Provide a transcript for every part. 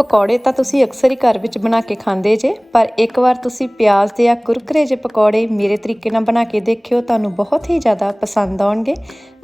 ਪਕੌੜੇ ਤਾਂ ਤੁਸੀਂ ਅਕਸਰ ਹੀ ਘਰ ਵਿੱਚ ਬਣਾ ਕੇ ਖਾਂਦੇ ਜੇ, ਪਰ ਇੱਕ ਵਾਰ ਤੁਸੀਂ ਪਿਆਜ਼ ਦੇ ਆ ਕੁਰਕਰੇ ਜਿਹੇ ਪਕੌੜੇ ਮੇਰੇ ਤਰੀਕੇ ਨਾਲ ਬਣਾ ਕੇ ਦੇਖਿਓ, ਤੁਹਾਨੂੰ ਬਹੁਤ ਹੀ ਜ਼ਿਆਦਾ ਪਸੰਦ ਆਉਣਗੇ।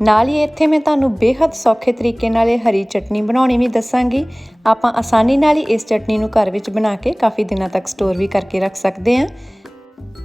ਨਾਲ ਹੀ ਇੱਥੇ ਮੈਂ ਤੁਹਾਨੂੰ ਬੇਹੱਦ ਸੌਖੇ ਤਰੀਕੇ ਨਾਲ ਇਹ ਹਰੀ ਚਟਨੀ ਬਣਾਉਣੀ ਵੀ ਦੱਸਾਂਗੀ। ਆਪਾਂ ਆਸਾਨੀ ਨਾਲ ਹੀ ਇਸ ਚਟਨੀ ਨੂੰ ਘਰ ਵਿੱਚ ਬਣਾ ਕੇ ਕਾਫੀ ਦਿਨਾਂ ਤੱਕ ਸਟੋਰ ਵੀ ਕਰਕੇ ਰੱਖ ਸਕਦੇ ਹਾਂ।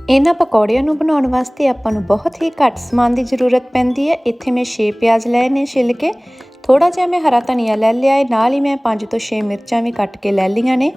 ਇਹਨਾਂ ਪਕੌੜਿਆਂ ਨੂੰ ਬਣਾਉਣ ਵਾਸਤੇ ਆਪਾਂ ਨੂੰ ਬਹੁਤ ਹੀ ਘੱਟ ਸਮਾਨ ਦੀ ਜ਼ਰੂਰਤ ਪੈਂਦੀ ਹੈ। ਇੱਥੇ ਮੈਂ 6 ਪਿਆਜ਼ ਲਏ ਨੇ ਛਿੱਲ ਕੇ। ਥੋੜਾ ਜਿਹਾ ਮੈਂ ਹਰਾ ਧਨੀਆ ਲੈ ਲਿਆ ਹੈ ਨਾਲ ਹੀ ਮੈਂ 5 ਤੋਂ 6 ਮਿਰਚਾਂ ਵੀ ਕੱਟ ਕੇ ਲੈ ਲਈਆਂ ਨੇ।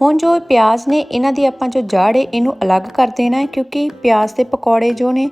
ਹੁਣ ਜੋ ਪਿਆਜ਼ ਨੇ, ਇਹਨਾਂ ਦੀ ਆਪਾਂ ਜੋ ਜਾੜ ਹੈ ਇਹਨੂੰ ਅਲੱਗ ਕਰ ਦੇਣਾ ਹੈ ਕਿਉਂਕਿ ਪਿਆਜ਼ ਦੇ ਪਕੌੜੇ ਜੋ ਨੇ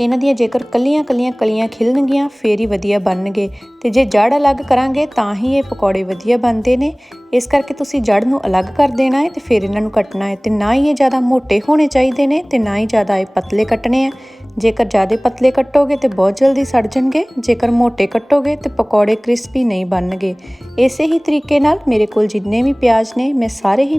ਇਹਨਾਂ ਦੀਆਂ ਜੇਕਰ ਕੱਲੀਆਂ-ਕੱਲੀਆਂ ਕਲੀਆਂ ਖਿਲਣਗੀਆਂ, ਫੇਰ ਹੀ ਵਧੀਆ ਬਣਨਗੇ। ਤੇ ਜੇ ਜੜ ਅਲੱਗ ਕਰਾਂਗੇ, ਤਾਂ ਹੀ ਇਹ ਪਕੌੜੇ ਵਧੀਆ ਬਣਦੇ ਨੇ। ਇਸ ਕਰਕੇ ਤੁਸੀਂ ਜੜ ਨੂੰ ਅਲੱਗ ਕਰ ਦੇਣਾ ਹੈ ਤੇ ਫਿਰ ਇਹਨਾਂ ਨੂੰ ਕੱਟਣਾ ਹੈ। ਤੇ ਨਾ ਹੀ ਇਹ ਜ਼ਿਆਦਾ ਮੋਟੇ ਹੋਣੇ ਚਾਹੀਦੇ ਨੇ ਤੇ ਨਾ ਹੀ ਜ਼ਿਆਦਾ ਇਹ ਪਤਲੇ ਕੱਟਣੇ ਆ ਜੇਕਰ ਜ਼ਿਆਦਾ ਪਤਲੇ ਕੱਟੋਗੇ ਤੇ ਬਹੁਤ ਜਲਦੀ ਸੜ ਜਾਣਗੇ। ਜੇਕਰ ਮੋਟੇ ਕੱਟੋਗੇ ਤੇ ਪਕੌੜੇ ਕ੍ਰਿਸਪੀ ਨਹੀਂ ਬਣਨਗੇ। ਇਸੇ ਹੀ ਤਰੀਕੇ ਨਾਲ ਮੇਰੇ ਕੋਲ ਜਿੰਨੇ ਵੀ ਪਿਆਜ਼ ਨੇ, ਮੈਂ ਸਾਰੇ ਹੀ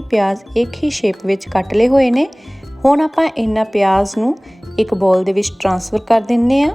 ਪਿਆਜ਼ ਇੱਕ ਹੀ ਸ਼ੇਪ ਵਿੱਚ ਕੱਟ ਲਏ ਹੋਏ ਨੇ। ਹੁਣ ਆਪਾਂ ਇਹਨਾਂ ਪਿਆਜ਼ ਨੂੰ ਇੱਕ ਬੋਲ ਦੇ ਵਿੱਚ ਟਰਾਂਸਫਰ ਕਰ ਦਿੰਨੇ ਆ।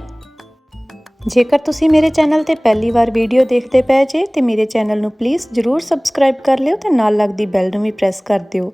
ਜੇਕਰ ਤੁਸੀਂ ਮੇਰੇ ਚੈਨਲ ਤੇ ਪਹਿਲੀ ਵਾਰ ਵੀਡੀਓ ਦੇਖਦੇ ਪਏ ਜੇ, ਤੇ ਮੇਰੇ ਚੈਨਲ ਨੂੰ ਪਲੀਜ਼ ਜਰੂਰ ਸਬਸਕ੍ਰਾਈਬ ਕਰ ਲਿਓ ਤੇ ਨਾਲ ਲੱਗਦੀ ਬੈਲ ਨੂੰ ਵੀ ਪ੍ਰੈਸ ਕਰ ਦਿਓ।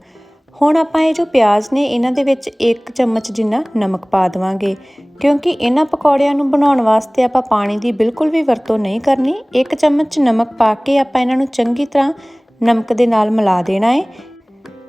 ਹੁਣ ਆਪਾਂ ਇਹ ਜੋ ਪਿਆਜ਼ ਨੇ, ਇਹਨਾਂ ਦੇ ਵਿੱਚ 1 ਚਮਚ ਜਿੰਨਾ ਨਮਕ ਪਾ ਦੇਵਾਂਗੇ। ਕਿਉਂਕਿ ਇਹਨਾਂ ਪਕੌੜਿਆਂ ਨੂੰ ਬਣਾਉਣ ਵਾਸਤੇ ਆਪਾਂ ਪਾਣੀ ਦੀ ਬਿਲਕੁਲ ਵੀ ਵਰਤੋਂ ਨਹੀਂ ਕਰਨੀ। 1 ਚਮਚ ਨਮਕ ਪਾ ਕੇ ਆਪਾਂ ਇਹਨਾਂ ਨੂੰ ਚੰਗੀ ਤਰ੍ਹਾਂ ਨਮਕ ਦੇ ਨਾਲ ਮਿਲਾ ਦੇਣਾ ਹੈ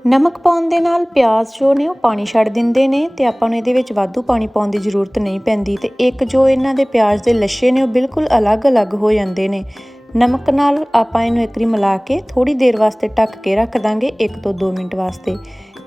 ਨਮਕ ਪਾਉਣ ਦੇ ਨਾਲ ਪਿਆਜ਼ ਜੋ ਨੇ ਉਹ ਪਾਣੀ ਛੱਡ ਦਿੰਦੇ ਨੇ ਤੇ ਆਪਾਂ ਨੂੰ ਇਹਦੇ ਵਿੱਚ ਵਾਧੂ ਪਾਣੀ ਪਾਉਣ ਦੀ ਜ਼ਰੂਰਤ ਨਹੀਂ ਪੈਂਦੀ ਤੇ ਇੱਕ ਜੋ ਇਹਨਾਂ ਦੇ ਪਿਆਜ਼ ਦੇ ਲੱਛੇ ਨੇ ਉਹ ਬਿਲਕੁਲ ਅਲੱਗ-ਅਲੱਗ ਹੋ ਜਾਂਦੇ ਨੇ। ਨਮਕ ਨਾਲ ਆਪਾਂ ਇਹਨੂੰ ਇੱਕ ਵਾਰੀ ਮਿਲਾ ਕੇ ਥੋੜੀ ਦੇਰ ਵਾਸਤੇ ਢੱਕ ਕੇ ਰੱਖ ਦਾਂਗੇ 1 ਤੋਂ 2 ਮਿੰਟ ਵਾਸਤੇ।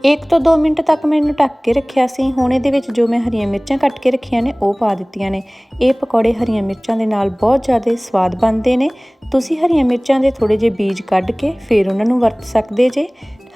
1 ਤੋਂ 2 ਮਿੰਟ ਤੱਕ ਮੈਂ ਇਹਨੂੰ ਢੱਕ ਕੇ ਰੱਖਿਆ ਸੀ। ਹੁਣ ਇਹਦੇ ਵਿੱਚ ਜੋ ਮੈਂ ਹਰੀਆਂ ਮਿਰਚਾਂ ਕੱਟ ਕੇ ਰੱਖੀਆਂ ਨੇ, ਉਹ ਪਾ ਦਿੱਤੀਆਂ ਨੇ। ਇਹ ਪਕੌੜੇ ਹਰੀਆਂ ਮਿਰਚਾਂ ਦੇ ਨਾਲ ਬਹੁਤ ਜ਼ਿਆਦਾ ਸਵਾਦ ਬਣਦੇ ਨੇ। ਤੁਸੀਂ ਹਰੀਆਂ ਮਿਰਚਾਂ ਦੇ ਥੋੜੇ ਜਿਹੇ ਬੀਜ ਕੱਢ ਕੇ ਫਿਰ ਉਹਨਾਂ ਨੂੰ ਵਰਤ ਸਕਦੇ ਜੇ।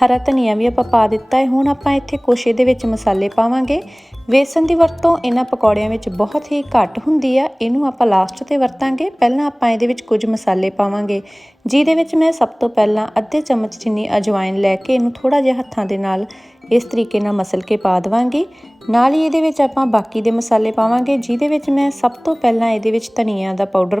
ਹਰਾ ਧਨੀਆ ਵੀ ਆਪਾਂ ਪਾ ਦਿੱਤਾ ਹੈ। ਹੁਣ ਆਪਾਂ ਇੱਥੇ ਕੋਸ਼ੇ ਦੇ ਵਿੱਚ ਮਸਾਲੇ ਪਾਵਾਂਗੇ। ਵੇਸਣ ਦੀ ਵਰਤੋਂ ਇਹਨਾਂ ਪਕੌੜਿਆਂ ਵਿੱਚ ਬਹੁਤ ਹੀ ਘੱਟ ਹੁੰਦੀ ਆ। ਇਹਨੂੰ ਆਪਾਂ ਲਾਸਟ ਤੇ ਵਰਤਾਂਗੇ। ਪਹਿਲਾਂ ਆਪਾਂ ਇਹਦੇ ਵਿੱਚ ਕੁਝ ਮਸਾਲੇ ਪਾਵਾਂਗੇ, ਜਿਹਦੇ ਵਿੱਚ ਮੈਂ ਸਭ ਤੋਂ ਪਹਿਲਾਂ ਅੱਧੇ ਚਮਚ ਜਿੰਨੀ ਅਜਵਾਇਨ ਲੈ ਕੇ ਇਹਨੂੰ ਥੋੜਾ ਜਿਹਾ ਹੱਥਾਂ ਦੇ ਨਾਲ ਇਸ ਤਰੀਕੇ ਨਾਲ ਮਸਲ ਕੇ ਪਾ ਦਵਾਂਗੀ। ਨਾਲ ਹੀ ਇਹਦੇ ਵਿੱਚ ਆਪਾਂ ਬਾਕੀ ਦੇ ਮਸਾਲੇ ਪਾਵਾਂਗੇ, ਜਿਹਦੇ ਵਿੱਚ ਮੈਂ ਸਭ ਤੋਂ ਪਹਿਲਾਂ ਇਹਦੇ ਵਿੱਚ ਧਨੀਆ ਦਾ ਪਾਊਡਰ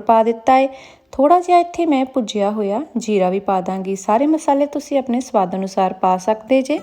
ਪਾ ਦਿੱਤਾ ਹੈ ਥੋੜਾ ਜਿਹਾ ਇੱਥੇ ਮੈਂ ਭੁੱਜਿਆ ਹੋਇਆ ਜੀਰਾ ਵੀ ਪਾ ਦਾਂਗੀ। ਸਾਰੇ ਮਸਾਲੇ ਤੁਸੀਂ ਆਪਣੇ ਸਵਾਦ ਅਨੁਸਾਰ ਪਾ ਸਕਦੇ ਜੇ।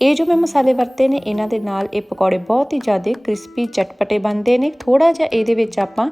ਇਹ ਜੋ ਮੈਂ ਮਸਾਲੇ ਵਰਤੇ ਨੇ, ਇਹਨਾਂ ਦੇ ਨਾਲ ਇਹ ਪਕੌੜੇ ਬਹੁਤ ਹੀ ਜ਼ਿਆਦਾ ਕ੍ਰਿਸਪੀ ਚਟਪਟੇ ਬਣਦੇ ਨੇ। ਥੋੜਾ ਜਿਹਾ ਇਹਦੇ ਵਿੱਚ ਆਪਾਂ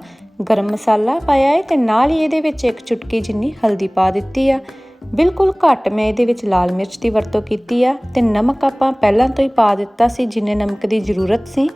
ਗਰਮ ਮਸਾਲਾ ਪਾਇਆ ਹੈ ਤੇ ਨਾਲ ਹੀ ਇਹਦੇ ਵਿੱਚ ਇੱਕ ਚੁਟਕੀ ਜਿੰਨੀ ਹਲਦੀ ਪਾ ਦਿੱਤੀ ਆ। ਬਿਲਕੁਲ ਘੱਟ ਮੈਂ ਇਹਦੇ ਵਿੱਚ ਲਾਲ ਮਿਰਚ ਦੀ ਵਰਤੋਂ ਕੀਤੀ ਆ ਤੇ ਨਮਕ ਆਪਾਂ ਪਹਿਲਾਂ ਤੋਂ ਹੀ ਪਾ ਦਿੱਤਾ ਸੀ, ਜਿੰਨੇ ਨਮਕ ਦੀ ਜ਼ਰੂਰਤ ਸੀ।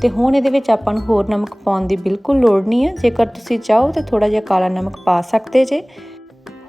ਤੇ ਹੁਣ ਇਹਦੇ ਵਿੱਚ ਆਪਾਂ ਨੂੰ ਹੋਰ ਨਮਕ ਪਾਉਣ ਦੀ ਬਿਲਕੁਲ ਲੋੜ ਨਹੀਂ ਹੈ ਜੇਕਰ ਤੁਸੀਂ ਚਾਹੋ ਤੇ ਥੋੜਾ ਜਿਹਾ ਕਾਲਾ ਨਮਕ ਪਾ ਸਕਦੇ ਜੇ।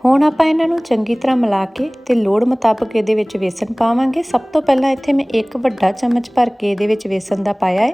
ਹੁਣ ਆਪਾਂ ਇਹਨਾਂ ਨੂੰ ਚੰਗੀ ਤਰ੍ਹਾਂ ਮਿਲਾ ਕੇ ਤੇ ਲੋੜ ਮੁਤਾਬਕ ਇਹਦੇ ਵਿੱਚ ਵੇਸਣ ਪਾਵਾਂਗੇ। ਸਭ ਤੋਂ ਪਹਿਲਾਂ ਇੱਥੇ ਮੈਂ ਇੱਕ ਵੱਡਾ ਚਮਚ ਭਰ ਕੇ ਇਹਦੇ ਵਿੱਚ ਵੇਸਣ ਦਾ ਪਾਇਆ ਹੈ।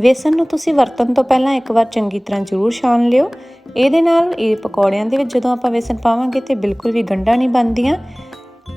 ਵੇਸਣ ਨੂੰ ਤੁਸੀਂ ਵਰਤਣ ਤੋਂ ਪਹਿਲਾਂ ਇੱਕ ਵਾਰ ਚੰਗੀ ਤਰ੍ਹਾਂ ਜ਼ਰੂਰ ਛਾਣ ਲਿਓ। ਇਹਦੇ ਨਾਲ ਇਹ ਪਕੌੜਿਆਂ ਦੇ ਵਿੱਚ ਜਦੋਂ ਆਪਾਂ ਵੇਸਣ ਪਾਵਾਂਗੇ ਤੇ ਬਿਲਕੁਲ ਵੀ ਗੰਢਾ ਨਹੀਂ ਬਣਦੀਆਂ।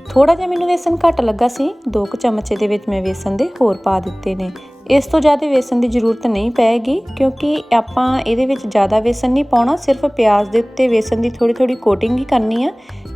ਥੋੜਾ ਜਿਹਾ ਮੈਨੂੰ ਵੇਸਣ ਘੱਟ ਲੱਗਾ ਸੀ। 2 ਕੁ ਚਮਚ ਦੇ ਵਿੱਚ ਮੈਂ ਵੇਸਣ ਦੇ ਹੋਰ ਪਾ ਦਿੱਤੇ ਨੇ। ਇਸ ਤੋਂ ਜ਼ਿਆਦਾ ਵੇਸਣ ਦੀ ਜ਼ਰੂਰਤ ਨਹੀਂ ਪੈਗੀ ਕਿਉਂਕਿ ਆਪਾਂ ਇਹਦੇ ਵਿੱਚ ਜ਼ਿਆਦਾ ਵੇਸਣ ਨਹੀਂ ਪਾਉਣਾ, ਸਿਰਫ ਪਿਆਜ਼ ਦੇ ਉੱਤੇ ਵੇਸਣ ਦੀ ਥੋੜੀ ਥੋੜੀ ਕੋਟਿੰਗ ਹੀ ਕਰਨੀ ਆ।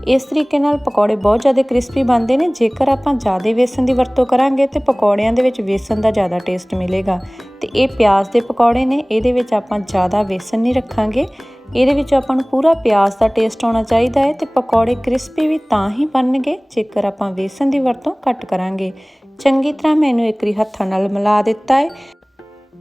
ਇਸ ਤਰੀਕੇ ਨਾਲ ਪਕੌੜੇ ਬਹੁਤ ਜ਼ਿਆਦਾ ਕ੍ਰਿਸਪੀ ਬਣਦੇ ਨੇ, ਜੇਕਰ ਆਪਾਂ ਜ਼ਿਆਦਾ ਵੇਸਣ ਦੀ ਵਰਤੋਂ ਕਰਾਂਗੇ ਤੇ ਪਕੌੜਿਆਂ ਦੇ ਵਿੱਚ ਵੇਸਣ ਦਾ ਜ਼ਿਆਦਾ ਟੇਸਟ ਮਿਲੇਗਾ। ਤੇ ਇਹ ਪਿਆਜ਼ ਦੇ ਪਕੌੜੇ ਨੇ, ਇਹਦੇ ਵਿੱਚ ਆਪਾਂ ਜ਼ਿਆਦਾ ਵੇਸਣ ਨਹੀਂ ਰੱਖਾਂਗੇ। ਇਹਦੇ ਵਿੱਚ ਆਪਾਂ ਨੂੰ ਪੂਰਾ ਪਿਆਜ਼ ਦਾ ਟੇਸਟ ਆਉਣਾ ਚਾਹੀਦਾ ਹੈ ਤੇ ਪਕੌੜੇ ਕ੍ਰਿਸਪੀ ਵੀ ਤਾਂ ਹੀ ਬਣਨਗੇ, ਜੇਕਰ ਆਪਾਂ ਵੇਸਣ ਦੀ ਵਰਤੋਂ ਘੱਟ ਕਰਾਂਗੇ। ਚੰਗੀ ਤਰ੍ਹਾਂ ਮੈਨੂੰ ਇੱਕ ਰੀ ਹੱਥਾਂ ਨਾਲ ਮਿਲਾ ਦਿੱਤਾ ਹੈ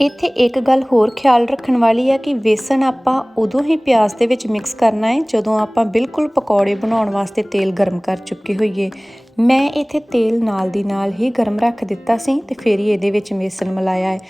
ਇੱਥੇ ਇੱਕ ਗੱਲ ਹੋਰ ਖਿਆਲ ਰੱਖਣ ਵਾਲੀ ਹੈ ਕਿ ਵੇਸਣ ਆਪਾਂ ਉਦੋਂ ਹੀ ਪਿਆਜ਼ ਦੇ ਵਿੱਚ ਮਿਕਸ ਕਰਨਾ ਹੈ ਜਦੋਂ ਆਪਾਂ ਬਿਲਕੁਲ ਪਕੌੜੇ ਬਣਾਉਣ ਵਾਸਤੇ ਤੇਲ ਗਰਮ ਕਰ ਚੁੱਕੇ ਹੋਈਏ। ਮੈਂ ਇੱਥੇ ਤੇਲ ਨਾਲ ਦੀ ਨਾਲ ਹੀ ਗਰਮ ਰੱਖ ਦਿੱਤਾ ਸੀ ਤੇ ਫਿਰ ਹੀ ਇਹਦੇ ਵਿੱਚ ਵੇਸਣ ਮਿਲਾਇਆ ਹੈ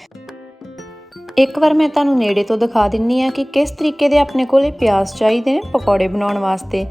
ਇੱਕ ਵਾਰ ਮੈਂ ਤੁਹਾਨੂੰ ਨੇੜੇ ਤੋਂ ਦਿਖਾ ਦਿੰਨੀ ਆ ਕਿ ਕਿਸ ਤਰੀਕੇ ਦੇ ਆਪਣੇ ਕੋਲੇ ਪਿਆਜ਼ ਚਾਹੀਦੇ ਨੇ ਪਕੌੜੇ ਬਣਾਉਣ ਵਾਸਤੇ।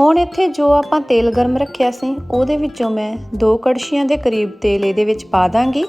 ਹੁਣ ਇੱਥੇ ਜੋ ਆਪਾਂ ਤੇਲ ਗਰਮ ਰੱਖਿਆ ਸੀ, ਉਹਦੇ ਵਿੱਚੋਂ ਮੈਂ ਦੋ ਕੜਛੀਆਂ ਦੇ ਕਰੀਬ ਤੇਲ ਇਹਦੇ ਵਿੱਚ ਪਾ ਦਾਂਗੀ।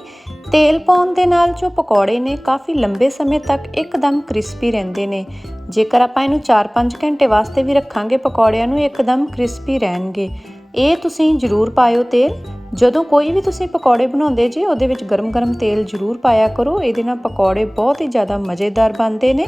ਤੇਲ ਪਾਉਣ ਦੇ ਨਾਲ ਜੋ ਪਕੌੜੇ ਨੇ, ਕਾਫੀ ਲੰਬੇ ਸਮੇਂ ਤੱਕ ਇੱਕਦਮ ਕ੍ਰਿਸਪੀ ਰਹਿੰਦੇ ਨੇ। ਜੇਕਰ ਆਪਾਂ ਇਹਨੂੰ 4-5 ਘੰਟੇ ਵਾਸਤੇ ਵੀ ਰੱਖਾਂਗੇ, ਪਕੌੜਿਆਂ ਨੂੰ ਇੱਕਦਮ ਕ੍ਰਿਸਪੀ ਰਹਿਣਗੇ। ਇਹ ਤੁਸੀਂ ਜ਼ਰੂਰ ਪਾਇਓ ਤੇਲ। ਜਦੋਂ ਕੋਈ ਵੀ ਤੁਸੀਂ ਪਕੌੜੇ ਬਣਾਉਂਦੇ ਜੇ, ਉਹਦੇ ਵਿੱਚ ਗਰਮ-ਗਰਮ ਤੇਲ ਜ਼ਰੂਰ ਪਾਇਆ ਕਰੋ। ਇਹਦੇ ਨਾਲ ਪਕੌੜੇ ਬਹੁਤ ਹੀ ਜ਼ਿਆਦਾ ਮਜ਼ੇਦਾਰ ਬਣਦੇ ਨੇ।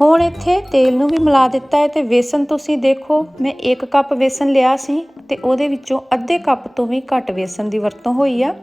ਹੁਣ ਇੱਥੇ ਤੇਲ ਨੂੰ ਵੀ ਮਿਲਾ ਦਿੱਤਾ ਹੈ ਤੇ ਵੇਸਣ ਤੁਸੀਂ ਦੇਖੋ, ਮੈਂ 1 ਕੱਪ ਵੇਸਣ ਲਿਆ ਸੀ ਤੇ ਉਹਦੇ ਵਿੱਚੋਂ ਅੱਧੇ ਕੱਪ ਤੋਂ ਵੀ ਘੱਟ ਵੇਸਣ ਦੀ ਵਰਤੋਂ ਹੋਈ ਆ।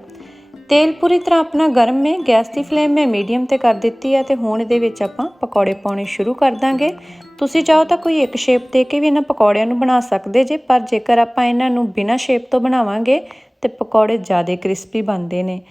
ਤੇਲ ਪੂਰੀ ਤਰ੍ਹਾਂ ਆਪਣਾ ਗਰਮ ਹੈ, ਗੈਸ ਦੀ ਫਲੇਮ ਮੈਂ ਮੀਡੀਅਮ ਤੇ ਕਰ ਦਿੱਤੀ ਹੈ ਤੇ ਹੁਣ ਇਹਦੇ ਵਿੱਚ ਆਪਾਂ ਪਕੌੜੇ ਪਾਉਣੇ ਸ਼ੁਰੂ ਕਰ ਦਾਂਗੇ। ਤੁਸੀਂ ਚਾਹੋ ਤਾਂ ਕੋਈ ਇੱਕ ਸ਼ੇਪ ਦੇ ਕੇ ਵੀ ਇਹਨਾਂ ਪਕੌੜਿਆਂ ਨੂੰ ਬਣਾ ਸਕਦੇ ਜੇ, ਪਰ ਜੇਕਰ ਆਪਾਂ ਇਹਨਾਂ ਨੂੰ ਬਿਨਾਂ ਸ਼ੇਪ ਤੋਂ ਬਣਾਵਾਂਗੇ ਤੇ ਪਕੌੜੇ ਜ਼ਿਆਦਾ ਕ੍ਰਿਸਪੀ ਬਣਦੇ ਨੇ।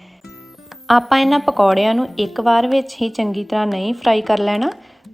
ਆਪਾਂ ਇਹਨਾਂ ਪਕੌੜਿਆਂ ਨੂੰ ਇੱਕ ਵਾਰ ਵਿੱਚ ਹੀ ਚੰਗੀ ਤਰ੍ਹਾਂ ਨਹੀਂ ਫਰਾਈ ਕਰ ਲੈਣਾ।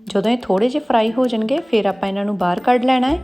ਜਦੋਂ ਇਹ ਥੋੜੇ ਜਿਹੇ ਫਰਾਈ ਹੋ ਜਾਣਗੇ, ਫਿਰ ਆਪਾਂ ਇਹਨਾਂ ਨੂੰ ਬਾਹਰ ਕੱਢ ਲੈਣਾ ਹੈ,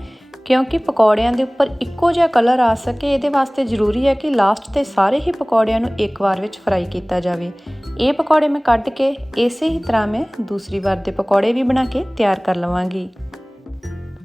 ਕਿਉਂਕਿ ਪਕੌੜਿਆਂ ਦੇ ਉੱਪਰ ਇੱਕੋ ਜਿਹਾ ਕਲਰ ਆ ਸਕੇ, ਇਹਦੇ ਵਾਸਤੇ ਜ਼ਰੂਰੀ ਹੈ ਕਿ ਲਾਸਟ ਤੇ ਸਾਰੇ ਹੀ ਪਕੌੜਿਆਂ ਨੂੰ ਇੱਕ ਵਾਰ ਵਿੱਚ ਫਰਾਈ ਕੀਤਾ ਜਾਵੇ। ਇਹ ਪਕੌੜੇ ਮੈਂ ਕੱਢ ਕੇ ਇਸੇ ਹੀ ਤਰ੍ਹਾਂ ਮੈਂ ਦੂਸਰੀ ਵਾਰ ਦੇ ਪਕੌੜੇ ਵੀ ਬਣਾ ਕੇ ਤਿਆਰ ਕਰ ਲਵਾਂਗੀ।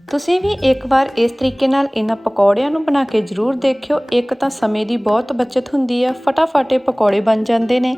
ਤੁਸੀਂ ਵੀ ਇੱਕ ਵਾਰ ਇਸ ਤਰੀਕੇ ਨਾਲ ਇਹਨਾਂ ਪਕੌੜਿਆਂ ਨੂੰ ਬਣਾ ਕੇ ਜ਼ਰੂਰ ਦੇਖਿਓ। ਇੱਕ ਤਾਂ ਸਮੇਂ ਦੀ ਬਹੁਤ ਬਚਤ ਹੁੰਦੀ ਹੈ ਫਟਾਫਟੇ ਪਕੌੜੇ ਬਣ ਜਾਂਦੇ ਨੇ।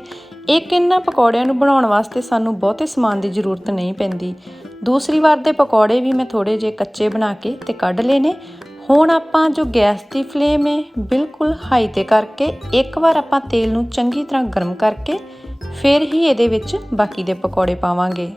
ਇੱਕ ਇਹਨਾਂ ਪਕੌੜਿਆਂ ਨੂੰ ਬਣਾਉਣ ਵਾਸਤੇ ਸਾਨੂੰ ਬਹੁਤੇ ਸਮਾਨ ਦੀ ਜ਼ਰੂਰਤ ਨਹੀਂ ਪੈਂਦੀ। ਦੂਸਰੀ ਵਾਰ ਦੇ ਪਕੌੜੇ ਵੀ ਮੈਂ ਥੋੜੇ ਜਿਹੇ ਕੱਚੇ ਬਣਾ ਕੇ ਤੇ ਕੱਢ ਲਏ ਨੇ। ਹੁਣ ਆਪਾਂ ਜੋ ਗੈਸ ਦੀ ਫਲੇਮ ਹੈ ਬਿਲਕੁਲ ਹਾਈ ਤੇ ਕਰਕੇ ਇੱਕ ਵਾਰ ਆਪਾਂ ਤੇਲ ਨੂੰ ਚੰਗੀ ਤਰ੍ਹਾਂ ਗਰਮ ਕਰਕੇ ਫਿਰ ਹੀ ਇਹਦੇ ਵਿੱਚ ਬਾਕੀ ਦੇ ਪਕੌੜੇ ਪਾਵਾਂਗੇ।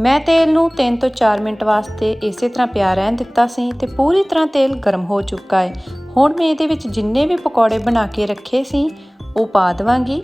ਮੈਂ ਤੇਲ ਨੂੰ 3 ਤੋਂ 4 ਮਿੰਟ ਵਾਸਤੇ ਇਸੇ ਤਰ੍ਹਾਂ ਪਿਆ ਰਹਿਣ ਦਿੱਤਾ ਸੀ ਤੇ ਪੂਰੀ ਤਰ੍ਹਾਂ ਤੇਲ ਗਰਮ ਹੋ ਚੁੱਕਾ ਹੈ ਹੁਣ ਮੈਂ ਇਹਦੇ ਵਿੱਚ ਜਿੰਨੇ ਵੀ ਪਕੌੜੇ ਬਣਾ ਕੇ ਰੱਖੇ ਸੀ, ਉਹ ਪਾ ਦਵਾਂਗੀ।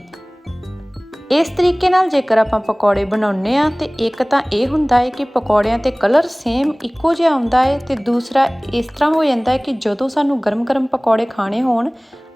ਇਸ ਤਰੀਕੇ ਨਾਲ ਜੇਕਰ ਆਪਾਂ ਪਕੌੜੇ ਬਣਾਉਨੇ ਆ ਤੇ ਇੱਕ ਤਾਂ ਇਹ ਹੁੰਦਾ ਹੈ ਕਿ ਪਕੌੜਿਆਂ ਤੇ ਕਲਰ ਸੇਮ ਇੱਕੋ ਜਿਹਾ ਆਉਂਦਾ ਹੈ ਤੇ ਦੂਸਰਾ ਇਸ ਤਰ੍ਹਾਂ ਹੋ ਜਾਂਦਾ ਹੈ ਕਿ ਜਦੋਂ ਸਾਨੂੰ ਗਰਮ-ਗਰਮ ਪਕੌੜੇ ਖਾਣੇ ਹੋਣ,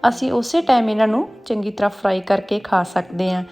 ਅਸੀਂ ਉਸੇ ਟਾਈਮ ਇਹਨਾਂ ਨੂੰ ਚੰਗੀ ਤਰ੍ਹਾਂ ਫਰਾਈ ਕਰਕੇ ਖਾ ਸਕਦੇ ਹਾਂ।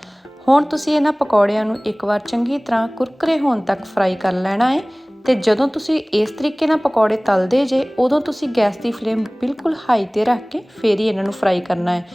ਹੁਣ ਤੁਸੀਂ ਇਹਨਾਂ ਪਕੌੜਿਆਂ ਨੂੰ ਇੱਕ ਵਾਰ ਚੰਗੀ ਤਰ੍ਹਾਂ ਕੁਰਕਰੇ ਹੋਣ ਤੱਕ ਫਰਾਈ ਕਰ ਲੈਣਾ ਹੈ ਤੇ ਜਦੋਂ ਤੁਸੀਂ ਇਸ ਤਰੀਕੇ ਨਾਲ ਪਕੌੜੇ ਤਲਦੇ ਜੇ, ਉਦੋਂ ਤੁਸੀਂ ਗੈਸ ਦੀ ਫਲੇਮ ਬਿਲਕੁਲ ਹਾਈ ਤੇ ਰੱਖ ਕੇ ਫੇਰ ਹੀ ਇਹਨਾਂ ਨੂੰ ਫਰਾਈ ਕਰਨਾ ਹੈ।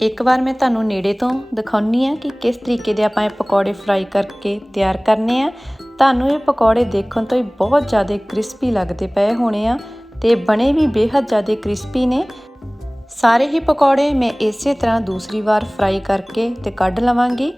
ਇੱਕ ਵਾਰ ਮੈਂ ਤੁਹਾਨੂੰ ਨੇੜੇ ਤੋਂ ਦਿਖਾਉਣੀ ਆ ਕਿ ਕਿਸ ਤਰੀਕੇ ਦੇ ਆਪਾਂ ਇਹ ਪਕੌੜੇ ਫਰਾਈ ਕਰਕੇ ਤਿਆਰ ਕਰਨੇ ਆ। ਤੁਹਾਨੂੰ ਇਹ ਪਕੌੜੇ ਦੇਖਣ ਤੋਂ ਹੀ ਬਹੁਤ ਜ਼ਿਆਦਾ ਕ੍ਰਿਸਪੀ ਲੱਗਦੇ ਪਏ ਹੋਣੇ ਆ ਤੇ ਬਣੇ ਵੀ ਬੇਹੱਦ ਜ਼ਿਆਦਾ ਕ੍ਰਿਸਪੀ ਨੇ। ਸਾਰੇ ਹੀ ਪਕੌੜੇ ਮੈਂ ਇਸੇ ਤਰ੍ਹਾਂ ਦੂਸਰੀ ਵਾਰ ਫਰਾਈ ਕਰਕੇ ਤੇ ਕੱਢ ਲਵਾਂਗੀ।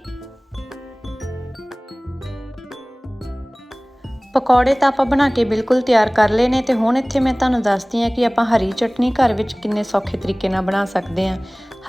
ਪਕੌੜੇ ਤਾਂ ਆਪਾਂ ਬਣਾ ਕੇ ਬਿਲਕੁਲ ਤਿਆਰ ਕਰ ਲਏ ਨੇ ਤੇ ਹੁਣ ਇੱਥੇ ਮੈਂ ਤੁਹਾਨੂੰ ਦੱਸਦੀ ਹਾਂ ਕਿ ਆਪਾਂ ਹਰੀ ਚਟਨੀ ਘਰ ਵਿੱਚ ਕਿੰਨੇ ਸੌਖੇ ਤਰੀਕੇ ਨਾਲ ਬਣਾ ਸਕਦੇ ਹਾਂ।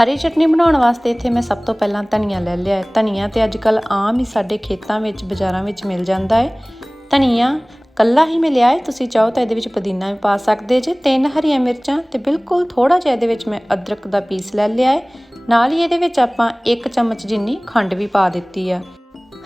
ਹਰੀ ਚਟਨੀ ਬਣਾਉਣ ਵਾਸਤੇ ਇੱਥੇ ਮੈਂ ਸਭ ਤੋਂ ਪਹਿਲਾਂ ਧਨੀਆ ਲੈ ਲਿਆ ਹੈ। ਧਨੀਆ ਤੇ ਅੱਜ ਕੱਲ ਆਮ ਹੀ ਸਾਡੇ ਖੇਤਾਂ ਵਿੱਚ, ਬਾਜ਼ਾਰਾਂ ਵਿੱਚ ਮਿਲ ਜਾਂਦਾ ਹੈ। ਧਨੀਆ ਕੱਲਾ ਹੀ ਮੈਂ ਲਿਆ ਹੈ ਤੁਸੀਂ ਚਾਹੋ ਤਾਂ ਇਹਦੇ ਵਿੱਚ ਪੁਦੀਨਾ ਵੀ ਪਾ ਸਕਦੇ ਜੇ। ਤਿੰਨ ਹਰੀਆਂ ਮਿਰਚਾਂ ਤੇ ਬਿਲਕੁਲ ਥੋੜਾ ਜਿਹਾ ਇਹਦੇ ਵਿੱਚ ਮੈਂ ਅਦਰਕ ਦਾ ਪੀਸ ਲੈ ਲਿਆ ਹੈ ਨਾਲ ਹੀ ਇਹਦੇ ਵਿੱਚ ਆਪਾਂ 1 ਚਮਚ ਜਿੰਨੀ ਖੰਡ ਵੀ ਪਾ ਦਿੱਤੀ ਆ।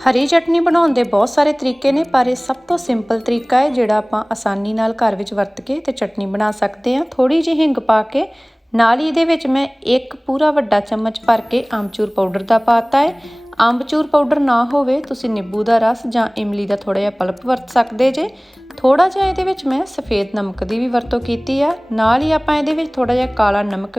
ਹਰੀ ਚਟਨੀ ਬਣਾਉਣ ਦੇ ਬਹੁਤ ਸਾਰੇ ਤਰੀਕੇ ਨੇ, ਪਰ ਇਹ ਸਭ ਤੋਂ ਸਿੰਪਲ ਤਰੀਕਾ ਹੈ ਜਿਹੜਾ ਆਪਾਂ ਆਸਾਨੀ ਨਾਲ ਘਰ ਵਿੱਚ ਵਰਤ ਕੇ ਤੇ ਚਟਨੀ ਬਣਾ ਸਕਦੇ ਹਾਂ ਥੋੜੀ ਜਿਹੀ ਹਿੰਗ ਪਾ ਕੇ, ਨਾਲ ਹੀ ਇਹਦੇ ਵਿੱਚ ਮੈਂ ਇੱਕ ਪੂਰਾ ਵੱਡਾ ਚਮਚ ਭਰ ਕੇ ਆਮਚੂਰ ਪਾਊਡਰ ਦਾ ਪਾਤਾ ਹੈ ਅੰਬਚੂਰ ਪਾਊਡਰ ਨਾ ਹੋਵੇ, ਤੁਸੀਂ ਨਿੰਬੂ ਦਾ ਰਸ ਜਾਂ ਇਮਲੀ ਦਾ ਥੋੜਾ ਜਿਹਾ ਪਲਪ ਵਰਤ ਸਕਦੇ ਜੇ। ਥੋੜਾ ਜਿਹਾ ਇਹਦੇ ਵਿੱਚ ਮੈਂ ਸਫੇਦ ਨਮਕ ਦੀ ਵੀ ਵਰਤੋਂ ਕੀਤੀ ਆ। ਨਾਲ ਹੀ ਆਪਾਂ ਇਹਦੇ ਵਿੱਚ ਥੋੜਾ ਜਿਹਾ ਕਾਲਾ ਨਮਕ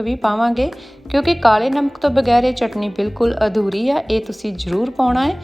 ਵੀ ਪਾਵਾਂਗੇ, ਕਿਉਂਕਿ ਕਾਲੇ ਨਮਕ ਤੋਂ ਬਗੈਰ ਇਹ ਚਟਨੀ ਬਿਲਕੁਲ ਅਧੂਰੀ ਆ, ਇਹ ਤੁਸੀਂ ਜ਼ਰੂਰ ਪਾਉਣਾ ਹੈ।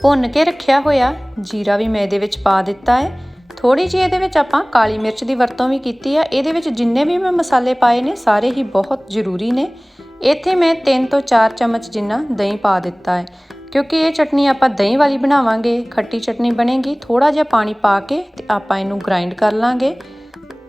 ਭੁੰਨ ਕੇ ਰੱਖਿਆ ਹੋਇਆ ਜੀਰਾ ਵੀ ਮੈਂ ਇਹਦੇ ਵਿੱਚ ਪਾ ਦਿੱਤਾ ਹੈ। ਥੋੜੀ ਜਿਹੀ ਇਹਦੇ ਵਿੱਚ ਆਪਾਂ ਕਾਲੀ ਮਿਰਚ ਦੀ ਵਰਤੋਂ ਵੀ ਕੀਤੀ ਆ। ਇਹਦੇ ਵਿੱਚ ਜਿੰਨੇ ਵੀ ਮੈਂ ਮਸਾਲੇ ਪਾਏ ਨੇ, ਸਾਰੇ ਹੀ ਬਹੁਤ ਜ਼ਰੂਰੀ ਨੇ। ਇੱਥੇ ਮੈਂ 3 ਤੋਂ 4 ਚਮਚ ਜਿੰਨਾ ਦਹੀਂ ਪਾ ਦਿੱਤਾ ਹੈ। ਕਿਉਂਕਿ ਇਹ ਚਟਨੀ ਆਪਾਂ ਦਹੀਂ ਵਾਲੀ ਬਣਾਵਾਂਗੇ, ਖੱਟੀ ਚਟਨੀ ਬਣੇਗੀ ਥੋੜਾ ਜਿਹਾ ਪਾਣੀ ਪਾ ਕੇ ਤੇ ਆਪਾਂ ਇਹਨੂੰ ਗ੍ਰਾਈਂਡ ਕਰ ਲਾਂਗੇ।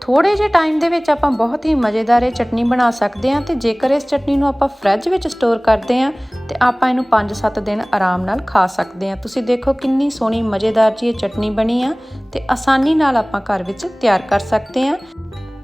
ਥੋੜੇ ਜਿਹੇ ਟਾਈਮ ਦੇ ਵਿੱਚ ਆਪਾਂ ਬਹੁਤ ਹੀ ਮਜ਼ੇਦਾਰ ਇਹ ਚਟਨੀ ਬਣਾ ਸਕਦੇ ਹਾਂ ਤੇ ਜੇਕਰ ਇਸ ਚਟਨੀ ਨੂੰ ਆਪਾਂ ਫ੍ਰਿਜ ਵਿੱਚ ਸਟੋਰ ਕਰਦੇ ਹਾਂ ਤੇ ਆਪਾਂ ਇਹਨੂੰ 5-7 ਦਿਨ ਆਰਾਮ ਨਾਲ ਖਾ ਸਕਦੇ ਹਾਂ। ਤੁਸੀਂ ਦੇਖੋ ਕਿੰਨੀ ਸੋਹਣੀ ਮਜ਼ੇਦਾਰ ਜੀ ਇਹ ਚਟਨੀ ਬਣੀ ਆ ਤੇ ਆਸਾਨੀ ਨਾਲ ਆਪਾਂ ਘਰ ਵਿੱਚ ਤਿਆਰ ਕਰ ਸਕਦੇ ਹਾਂ।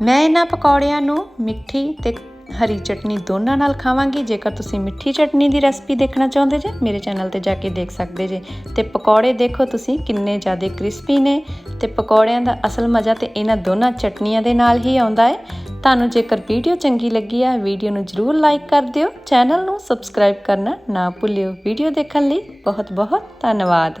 ਮੈਂ ਇਹਨਾਂ ਪਕੌੜਿਆਂ ਨੂੰ ਮਿੱਠੀ ਤੇ ਹਰੀ ਚਟਨੀ ਦੋਨਾਂ ਨਾਲ ਖਾਵਾਂਗੀ। ਜੇਕਰ ਤੁਸੀਂ ਮਿੱਠੀ ਚਟਨੀ ਦੀ ਰੈਸਪੀ ਦੇਖਣਾ ਚਾਹੁੰਦੇ ਜੇ, ਮੇਰੇ ਚੈਨਲ ਤੇ ਜਾ ਕੇ ਦੇਖ ਸਕਦੇ ਜੇ। ਤੇ ਪਕੌੜੇ ਦੇਖੋ ਤੁਸੀਂ, ਕਿੰਨੇ ਜ਼ਿਆਦਾ ਕ੍ਰਿਸਪੀ ਨੇ। ਤੇ ਪਕੌੜਿਆਂ ਦਾ ਅਸਲ ਮਜ਼ਾ ਤੇ ਇਹਨਾਂ ਦੋਨਾਂ ਚਟਨੀਆਂ ਦੇ ਨਾਲ ਹੀ ਆਉਂਦਾ ਹੈ ਤੁਹਾਨੂੰ ਜੇਕਰ ਵੀਡੀਓ ਚੰਗੀ ਲੱਗੀ ਆ, ਵੀਡੀਓ ਨੂੰ ਜਰੂਰ ਲਾਈਕ ਕਰ ਦਿਓ। ਚੈਨਲ ਨੂੰ ਸਬਸਕ੍ਰਾਈਬ ਕਰਨਾ ਨਾ ਭੁੱਲਿਓ। ਵੀਡੀਓ ਦੇਖਣ ਲਈ ਬਹੁਤ ਬਹੁਤ ਧੰਨਵਾਦ।